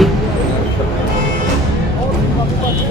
ਜੀ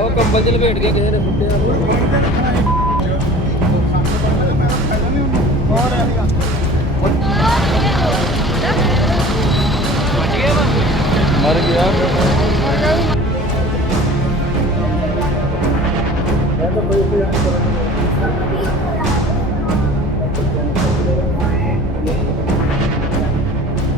ਉਹ ਕੰਬਲ ਚ ਲਪੇਟ ਕੇ ਕਿਸੇ ਨੇ ਸੁੱਟਿਆ ਮਰ ਗਿਆ। ਉਹ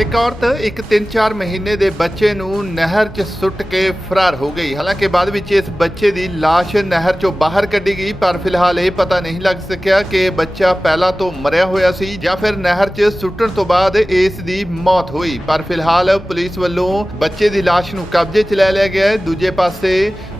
ਇੱਕ ਔਰਤ ਇੱਕ 3-4 ਮਹੀਨੇ ਦੇ ਬੱਚੇ ਨੂੰ ਨਹਿਰ 'ਚ ਸੁੱਟ ਕੇ ਫਰਾਰ ਹੋ ਗਈ। ਹਾਲਾਂਕਿ ਬਾਅਦ ਵਿੱਚ ਇਸ ਬੱਚੇ ਦੀ ਲਾਸ਼ ਨਹਿਰ 'ਚੋਂ ਬਾਹਰ ਕੱਢੀ ਗਈ, ਪਰ ਫਿਲਹਾਲ ਇਹ ਪਤਾ ਨਹੀਂ ਲੱਗ ਸਕਿਆ ਕਿ ਇਹ ਬੱਚਾ ਪਹਿਲਾਂ ਤੋਂ ਮਰਿਆ ਹੋਇਆ ਸੀ ਜਾਂ ਫਿਰ ਨਹਿਰ 'ਚ ਸੁੱਟਣ ਤੋਂ ਬਾਅਦ ਇਸ ਦੀ ਮੌਤ ਹੋਈ। ਪਰ ਫਿਲਹਾਲ ਪੁਲਿਸ ਵੱਲੋਂ ਬੱਚੇ ਦੀ ਲਾਸ਼ ਨੂੰ ਕਬਜ਼ੇ 'ਚ ਲੈ ਲਿਆ ਗਿਆ ਹੈ। ਦੂਜੇ ਪਾਸੇ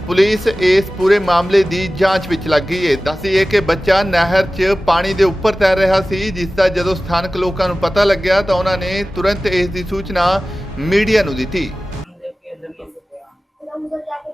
ਪੁਲਿਸ ਇਸ ਪੂਰੇ ਮਾਮਲੇ ਦੀ ਜਾਂਚ ਵਿੱਚ ਲੱਗ ਗਈ ਹੈ ਦੱਸੀਏ ਕਿ ਬੱਚਾ ਨਹਿਰ 'ਚ ਪਾਣੀ ਦੇ ਉੱਪਰ ਤੈਰ ਰਿਹਾ ਸੀ ਜਿਸ ਦਾ ਜਦੋਂ ਸਥਾਨਕ ਲੋਕਾਂ ਨੂੰ ਪਤਾ ਲੱਗਿਆ ਤਾਂ ਉਹਨਾਂ ਨੇ ਤੁਰੰਤ ਇਸ ਦੀ ਸੂਚਨਾ ਮੀਡੀਆ ਨੂੰ ਦਿੱਤੀ उधर जाके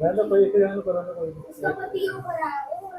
ਮੈਂ ਤਾਂ ਕੋਈ ਇੱਕ ਜਾਨ ਕਰਾਂ ਤਾਂ ਕੋਈ उसका पति ऊपर है वो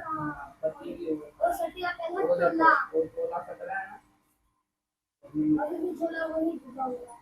वो सटिया पहले झूला अभी भी झूला वही झूला हुआ है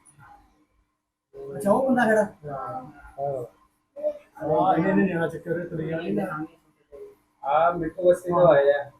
ਅੱਛਾ ਉਹ ਬੰਦਾ ਖੜਾ ਹਾਂ ਇਹਨੇ ਨਿਆ ਚੱਕਰ ਤੁਰਿਆ ਨਹੀਂ ਆ ਮਿੱਟੂ ਵਸਤੀ ਦਾ ਆਇਆ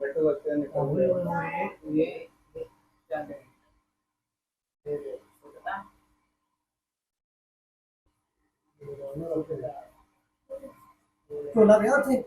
ਮਿੱਟੂ ਵਸਤੀ ਨਿਕਲ ਰਿਹਾ ਇਹ ਜਾਂਦੇ ਇਹ ਦੇ ਸੁਣਦਾ ਟੋਲਾ ਗਿਆ ਉੱਥੇ?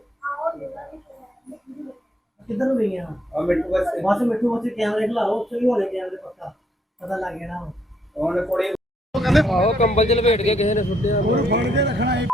ਕਿੱਧਰ ਨੂੰ ਗਈਆਂ? ਆ ਮਿੱਠੂ ਬਸ ਬਸ ਮਿੱਠੂ ਬਸ ਕੈਮਰੇ ਖਲਾਓ, ਉੱਥੇ ਵੀ ਹੋ ਜਾਏ ਕੈਮਰੇ ਪੱਕਾ। ਪਤਾ ਲੱਗ ਜਾਣਾ ਹੁਣ। ਕੋੜੇ ਆਹੋ ਕੰਬਲ ਚ ਲਪੇਟ ਕੇ ਕਿਸੇ ਨੇ ਸੁੱਟਿਆ। ਫੜ ਕੇ ਰੱਖਣਾ ਇਹ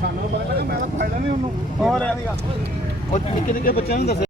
ਸਾਨੂੰ ਪਤਾ ਲੱਗਾ ਮੈਂ ਤਾਂ ਫੜਦਾ ਨਹੀਂ ਉਹਨੂੰ। ਹੋਰ ਉਹ ਨਿੱਕੇ ਨਿੱਕੇ ਬੱਚਿਆਂ ਨੂੰ ਦੱਸਿਆ?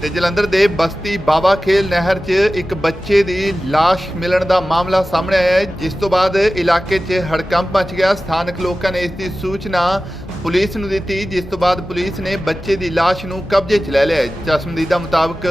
ਤੇ ਜਲੰਧਰ ਦੇ ਬਸਤੀ ਬਾਬਾ ਖੇਲ ਨਹਿਰ 'ਚ ਇੱਕ ਬੱਚੇ ਦੀ ਲਾਸ਼ ਮਿਲਣ ਦਾ ਮਾਮਲਾ ਸਾਹਮਣੇ ਆਇਆ ਹੈ, ਜਿਸ ਤੋਂ ਬਾਅਦ ਇਲਾਕੇ 'ਚ ਹੜਕੰਪ ਮਚ ਗਿਆ। ਸਥਾਨਕ ਲੋਕਾਂ ਨੇ ਇਸ ਦੀ ਸੂਚਨਾ ਪੁਲਿਸ ਨੂੰ ਦਿੱਤੀ, ਜਿਸ ਤੋਂ ਬਾਅਦ ਪੁਲਿਸ ਨੇ ਬੱਚੇ ਦੀ ਲਾਸ਼ ਨੂੰ ਕਬਜ਼ੇ 'ਚ ਲੈ ਲਿਆ ਚਸ਼ਮਦੀਦਾ ਮੁਤਾਬਕ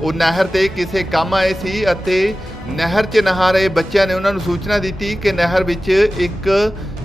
ਉਹ ਨਹਿਰ ਤੇ ਕਿਸੇ ਕੰਮ ਆਏ ਸੀ ਅਤੇ ਨਹਿਰ 'ਚ ਨਹਾ ਰਹੇ ਬੱਚਿਆਂ ਨੇ ਉਹਨਾਂ ਨੂੰ ਸੂਚਨਾ ਦਿੱਤੀ ਕਿ ਨਹਿਰ ਵਿੱਚ ਇੱਕ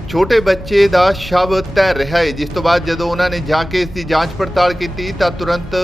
ਛੋਟੇ ਬੱਚੇ ਦਾ ਸ਼ਵ ਤੈਰ ਰਿਹਾ ਹੈ ਜਿਸ ਤੋਂ ਬਾਅਦ ਜਦੋਂ ਉਹਨਾਂ ਨੇ ਜਾ ਕੇ ਇਸ ਦੀ ਜਾਂਚ ਪੜਤਾਲ ਕੀਤੀ ਤਾਂ ਤੁਰੰਤ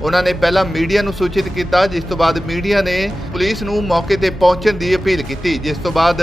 ਉਹਨਾਂ ਨੇ ਪਹਿਲਾਂ ਮੀਡੀਆ ਨੂੰ ਸੂਚਿਤ ਕੀਤਾ ਜਿਸ ਤੋਂ ਬਾਅਦ ਮੀਡੀਆ ਨੇ ਪੁਲਿਸ ਨੂੰ ਮੌਕੇ ਤੇ ਪਹੁੰਚਣ ਦੀ ਅਪੀਲ ਕੀਤੀ ਜਿਸ ਤੋਂ ਬਾਅਦ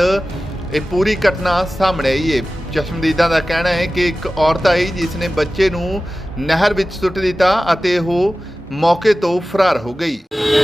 ਇਹ ਪੂਰੀ ਘਟਨਾ ਸਾਹਮਣੇ ਆਈ ਹੈ ਚਸ਼ਮਦੀਦਾਂ ਦਾ ਕਹਿਣਾ ਹੈ ਕਿ ਇੱਕ ਔਰਤ ਆਈ ਜਿਸ ਨੇ ਬੱਚੇ ਨੂੰ ਨਹਿਰ ਵਿੱਚ ਸੁੱਟ ਦਿੱਤਾ ਅਤੇ ਉਹ ਮੌਕੇ ਤੋਂ ਫਰਾਰ ਹੋ ਗਈ।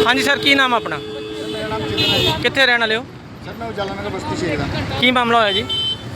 ਹਾਂਜੀ ਸਰ ਕੀ ਨਾਮ ਆ ਆਪਣਾ? ਮੇਰਾ ਨਾਮ ਚਿੰਤਨ ਹੈ ਜੀ। ਕਿੱਥੇ ਰਹਿਣ ਵਾਲੇ ਹੋ? ਸਰ ਮੈਂ ਉਜਾਲਾ ਨਗਰ ਬਸਤੀ ਸ਼ੇਖ ਦਾ। ਕੀ ਮਾਮਲਾ ਹੋਇਆ ਜੀ?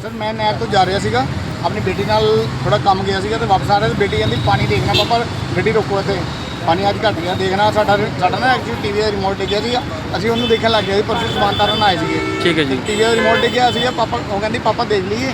ਸਰ ਮੈਂ ਨਹਿਰ ਤੋਂ ਜਾ ਰਿਹਾ ਸੀਗਾ। ਆਪਣੀ ਬੇਟੀ ਨਾਲ ਥੋੜਾ ਕੰਮ ਗਿਆ ਸੀਗਾ ਤੇ ਵਾਪਸ ਆ ਰਿਹਾ ਤੇ ਬੇਟੀ ਕਹਿੰਦੀ ਪਾਣੀ ਦੇਖਣਾ ਪਾਪਾ ਗੱਡੀ ਰੋਕੋ ਇੱਥੇ। ਪਾਣੀ ਅੱਜ ਘੱਟ ਗਿਆ। ਦੇਖਣਾ ਸਾਡਾ ਸਾਡਾ ਨਾ ਐਕਚੁਅਲੀ ਟੀਵੀ ਦਾ ਰਿਮੋਟ ਡਿੱਗਿਆ ਸੀਗਾ। ਅਸੀਂ ਉਹਨੂੰ ਦੇਖਣ ਲੱਗ ਗਏ ਸੀ ਪਰਸੋਂ ਸਮਾਨ ਤਾਰਨ ਆਏ ਸੀਗੇ। ਠੀਕ ਹੈ ਜੀ। ਟੀਵੀ ਦਾ ਰਿਮੋਟ ਡਿੱਗਿਆ ਸੀਗਾ। ਪਾਪਾ ਉਹ ਕਹਿੰਦੀ ਪਾਪਾ ਦੇਖ ਲਈਏ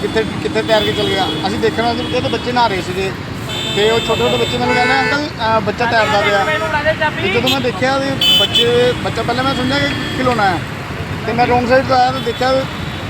ਕਿੱਥੇ ਕਿੱਥੇ ਤੈਰ ਕੇ ਚਲ ਗਿਆ। ਅਸੀਂ ਦੇਖਣ ਵਾਲੇ ਤੇ ਬੱਚੇ ਨਹਾ ਰਹੇ ਸੀਗੇ। ਤੇ ਉਹ ਛੋਟੇ ਛੋਟੇ ਬੱਚੇ ਮੈਨੂੰ ਕਹਿੰਦੇ ਅੰਕਲ ਬੱਚਾ ਤੈਰਦਾ ਪਿਆ। ਤੇ ਜਦੋਂ ਮੈਂ ਦੇਖਿਆ ਵੀ ਬੱਚੇ ਬੱਚਾ ਪਹਿਲਾਂ ਮੈਂ ਸਮਝਿਆ ਕਿ ਖਿਡੌਣਾ ਹੈ ਤੇ ਮੈਂ ਰੋਂਗ ਸਾਈਡ ਤੋਂ ਆਇਆ ਤਾਂ ਦੇਖਿਆ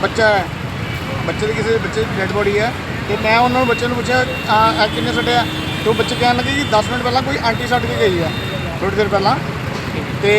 ਬੱਚਾ ਹੈ। ਬੱਚੇ ਦੀ ਕਿਸੇ ਬੱਚੇ ਦੀ ਡੈਡ ਬੋਡੀ ਹੈ ਤੇ ਮੈਂ ਉਹਨਾਂ ਨੂੰ ਬੱਚੇ ਨੂੰ ਪੁੱਛਿਆ, ਆ, ਇਹ ਕਿੰਨੇ ਸੱਟਿਆ ਤੇ ਉਹ ਬੱਚੇ ਕਹਿਣ ਲੱਗੇ ਕਿ 10 ਮਿੰਟ ਪਹਿਲਾਂ ਕੋਈ ਆਂਟੀ ਸੱਟ ਕੇ ਗਈ ਹੈ ਥੋੜੀ ਦੇਰ ਪਹਿਲਾਂ। ਤੇ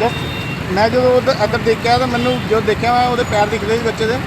ਜਸਟ ਮੈਂ ਜਦੋਂ ਉੱਧਰ ਇੱਧਰ ਦੇਖਿਆ ਤਾਂ ਮੈਨੂੰ ਜੋ ਦੇਖਿਆ ਮੈਂ ਉਹਦੇ ਪੈਰ ਦਿਖਦੇ ਸੀ ਬੱਚੇ ਦੇ,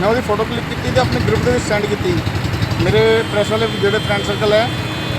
ਮੈਂ ਉਹਦੀ ਫੋਟੋ ਕਲਿੱਕ ਕੀਤੀ ਤੇ ਆਪਣੇ ਗਰੁੱਪ ਦੇ ਵਿੱਚ ਸੈਂਡ ਕੀਤੀ। ਮੇਰੇ ਪ੍ਰੈਸ ਵਾਲੇ ਜਿਹੜੇ ਫਰੈਂਡ ਸਰਕਲ ਹੈ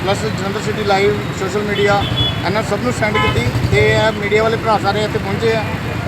plus Jalandhar city live social media ਇਹਨਾਂ ਸਭ ਨੂੰ ਸੈਂਡ ਕੀਤੀ। ਤੇ ਇਹ ਮੀਡੀਆ ਵਾਲੇ ਭਰਾ ਸਾਰੇ ਇੱਥੇ ਪਹੁੰਚੇ ਆ।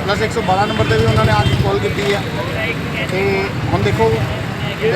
ਪਲੱਸ 112 ਨੰਬਰ ਤੇ ਵੀ ਉਹਨਾਂ ਨੇ ਆ ਕੇ ਕਾਲ ਕੀਤੀ ਹੈ ਤੇ ਹੁਣ ਦੇਖੋ ਕਿਸੇ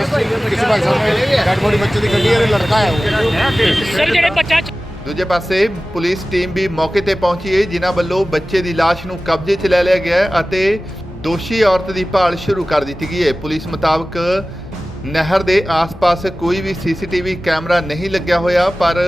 ਭਾਈ ਸਾਹਿਬ ਨੇ ਡੈਡ ਬੋਡੀ ਬੱਚੇ ਦੀ ਕੱਢੀ ਹੈ ਲੜਕਾ ਹੈ ਉਹ। ਸਰ ਜਿਹੜੇ ਬੱਚਾ ਦੂਜੇ ਪਾਸੇ ਪੁਲਿਸ ਟੀਮ ਵੀ ਮੌਕੇ ਤੇ ਪਹੁੰਚੀ ਹੈ ਜਿਨ੍ਹਾਂ ਵੱਲੋਂ ਬੱਚੇ ਦੀ ਲਾਸ਼ ਨੂੰ ਕਬਜ਼ੇ 'ਚ ਲੈ ਲਿਆ ਗਿਆ ਹੈ ਅਤੇ ਦੋਸ਼ੀ ਔਰਤ ਦੀ ਭਾਲ ਸ਼ੁਰੂ ਕਰ ਦਿੱਤੀ ਗਈ ਹੈ। ਪੁਲਿਸ ਮੁਤਾਬਕ ਨਹਿਰ ਦੇ ਆਸ-ਪਾਸ ਕੋਈ ਵੀ ਸੀਸੀਟੀਵੀ ਕੈਮਰਾ ਨਹੀਂ ਲੱਗਿਆ ਹੋਇਆ ਪਰ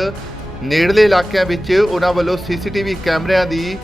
ਨੇੜਲੇ ਇਲਾਕਿਆਂ ਵਿੱਚ ਉਹਨਾਂ ਵੱਲੋਂ ਸੀਸੀਟੀਵੀ ਕੈਮਰਿਆਂ ਦੀ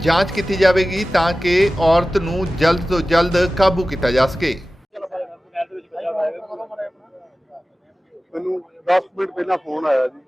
ਜਾਂਚ ਕੀਤੀ ਜਾਵੇਗੀ ਤਾਂ ਕਿ ਔਰਤ ਨੂੰ ਜਲਦ ਤੋਂ ਜਲਦ ਕਾਬੂ ਕੀਤਾ ਜਾ ਸਕੇ। ਮੈਨੂੰ 10 ਮਿੰਟ ਪਹਿਲਾਂ ਫੋਨ ਆਇਆ ਜੀ।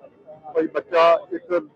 ਭਾਈ ਬੱਚਾ ਇੱਕ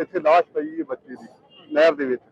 ਇੱਥੇ ਲਾਸ਼ ਪਈ ਹੈ ਬੱਚੇ ਦੀ, ਨਹਿਰ ਦੇ ਵਿੱਚ।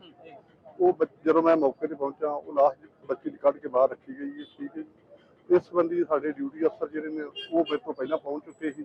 ਉਹ ਬੱਚ- ਜਦੋਂ ਮੈਂ ਮੌਕੇ ਤੇ ਪਹੁੰਚਾ ਉਹ ਲਾਸ਼ ਬੱਚੇ ਦੀ ਕੱਢ ਕੇ ਬਾਹਰ ਰੱਖੀ ਗਈ ਹੈ, ਠੀਕ ਹੈ ਜੀ। ਇਸ ਸੰਬੰਧੀ ਸਾਡੇ ਡਿਊਟੀ ਅਫਸਰ ਜਿਹੜੇ ਨੇ, ਉਹ ਮੇਰੇ ਤੋਂ ਪਹਿਲਾਂ ਪਹੁੰਚ ਚੁੱਕੇ ਸੀ।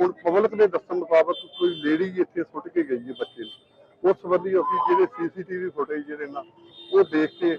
ਹੁਣ ਪਬਲਿਕ ਦੇ ਦੱਸਣ ਮੁਤਾਬਕ ਕੋਈ ਲੇਡੀ ਇੱਥੇ ਸੁੱਟ ਕੇ ਗਈ ਹੈ ਬੱਚੇ ਨੂੰ। ਉਸ ਸੰਬੰਧੀ ਅਸੀਂ ਜਿਹੜੇ ਸੀਸੀਟੀਵੀ ਫੁਟੇਜ ਜਿਹੜੇ ਨਾ ਉਹ ਦੇਖ ਕੇ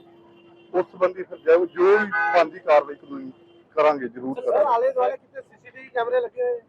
ਉਸ ਸੰਬੰਧੀ ਫਿਰ ਜੋ ਜੋ ਵੀ ਬਣਦੀ ਕਾਰਵਾਈ ਕਾਨੂੰਨੀ ਕਰਾਂਗੇ ਜ਼ਰੂਰ ਕਰਾਂਗੇ। ਆਲੇ ਦੁਆਲੇ ਕਿਤੇ ਸੀਸੀਟੀਵੀ ਕੈਮਰੇ ਲੱਗੇ ਹੋਏ?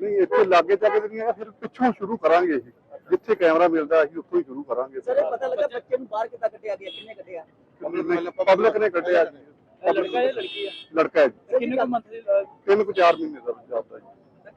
ਨਹੀਂ ਇੱਥੇ ਲਾਗੇ ਤੱਕ ਤੇ ਨਹੀਂ ਹੈਗਾ ਫਿਰ ਪਿੱਛੋਂ ਸ਼ੁਰੂ ਕਰਾਂਗੇ ਅਸੀਂ। ਜਿੱਥੇ ਕੈਮਰਾ ਮਿਲਦਾ ਅਸੀਂ ਉੱਥੋਂ ਹੀ ਸ਼ੁਰੂ ਕਰਾਂਗੇ। ਸਰ ਇਹ ਪਤਾ ਲੱਗਾ ਬੱਚੇ ਨੂੰ ਬਾਹਰ ਕਿੱਦਾਂ ਕੱਢਿਆ ਗਿਆ ਕਿੰਨੇ ਕੱਢਿਆ ਪਬਲਿਕ ਨੇ ਕੱਢਿਆ। ਜੀ ਲੜਕਾ ਜਾਂ ਲੜਕੀ ਆ? ਲੜਕਾ ਹੈ ਕਿੰਨੇ ਕੁ ਮੰਥਲੀ ਤਿੰਨ ਕੁ ਚਾਰ ਮਹੀਨੇ ਦਾ ਜਾਂਦਾ ਜੀ।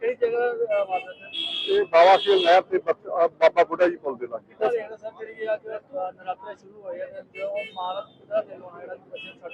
ਕਿਹੜੀ ਜਗ੍ਹਾ ਵਾਰਦਾਤ ਹੈ ਇਹ ਬਾਬਾ ਕੇ ਨਹਿਰ ਤੇ ਬਸ- ਅਹ ਬਾਬਾ ਬੁੱਢਾ ਜੀ ਪੁੱਲ ਦੇ ਲਾਗੇ। ਕਿਹੜਾ ਦੇਖ ਸਰ ਜਿਹੜੀ ਅੱਜ ਨਰਾਤਰੇ ਸ਼ੁਰੂ ਹੋਏ ਆ ਤੇ ਜੋ ਕਿਹਦਾ ਦੇ ਲੋਣਾ ਜਿਹੜਾ ਬੱਚੇ ਛੱਡ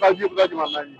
ਕਲਯੁਗ ਦਾ ਜ਼ਮਾਨਾ ਜੀ।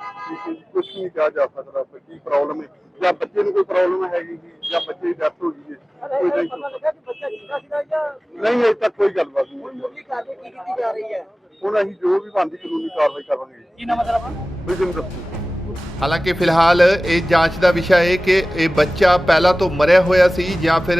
ਕੁਝ ਨਹੀਂ ਕਿਹਾ ਜਾ ਸਕਦਾ ਵੀ ਕੀ ਪ੍ਰੋਬਲਮ ਹੈ। ਜਾਂ ਬੱਚੇ ਨੂੰ ਕੋਈ ਪ੍ਰੋਬਲਮ ਹੈਗੀ ਜੀ ਜਾਂ ਬੱਚੇ ਦੀ ਡੈਥ ਹੋ ਗਈ ਹੈ। ਕੋਈ ਨਹੀਂ। ਪਤਾ ਲੱਗਾ ਕਿ ਬੱਚਾ ਜਿੰਦਾ ਸੀਗਾ ਜਾਂ ਨਹੀਂ ਅਜੇ ਤੱਕ ਕੋਈ ਗੱਲਬਾਤ ਨਹੀਂ ਹੋਈ। ਕੀ ਕਾਰਵਾਈ ਕੀਤੀ ਜਾ ਰਹੀ ਹੈ? ਹੁਣ ਅਸੀਂ ਜੋ ਵੀ ਬਣਦੀ ਕਾਨੂੰਨੀ ਕਾਰਵਾਈ ਕਰਾਂਗੇ ਕੀ ਨਾਮ ਹੈ ਤੇਰਾ ਆਪਣਾ? ਵਿਜਨ ਦੱਸੋ ਹਾਲਾਂਕਿ ਫਿਲਹਾਲ ਇਹ ਜਾਂਚ ਦਾ ਵਿਸ਼ਾ ਹੈ ਕਿ ਇਹ ਬੱਚਾ ਪਹਿਲਾਂ ਤੋਂ ਮਰਿਆ ਹੋਇਆ ਸੀ ਜਾਂ ਫਿਰ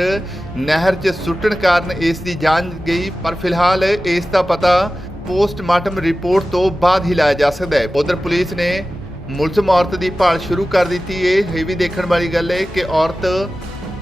ਨਹਿਰ 'ਚ ਸੁੱਟਣ ਕਾਰਨ ਇਸ ਦੀ ਜਾਨ ਗਈ, ਪਰ ਫਿਲਹਾਲ ਇਸ ਦਾ ਪਤਾ ਪੋਸਟਮਾਰਟਮ ਰਿਪੋਰਟ ਤੋਂ ਬਾਅਦ ਹੀ ਲਾਇਆ ਜਾ ਸਕਦਾ ਹੈ। ਉਧਰ ਪੁਲਿਸ ਨੇ ਮੁਲਜ਼ਮ ਔਰਤ ਦੀ ਭਾਲ ਸ਼ੁਰੂ ਕਰ ਦਿੱਤੀ। ਹੈ ਇਹ ਵੀ ਦੇਖਣ ਵਾਲੀ ਗੱਲ ਹੈ ਕਿ ਔਰਤ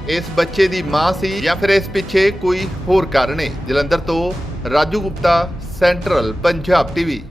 ਇਸ ਬੱਚੇ ਦੀ ਮਾਂ ਸੀ ਜਾਂ ਫਿਰ ਇਸ ਪਿੱਛੇ ਕੋਈ ਹੋਰ ਕਾਰਨ ਹੈ। ਜਲੰਧਰ ਤੋਂ ਰਾਜੂ ਗੁਪਤਾ ਸੈਂਟਰਲ ਪੰਜਾਬ ਟੀਵੀ